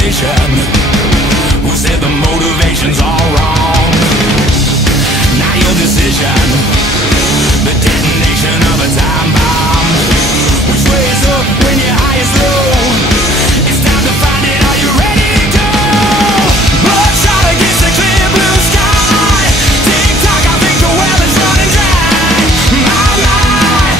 vision. Who said the motivation's all wrong?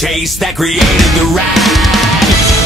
chase that created the ride.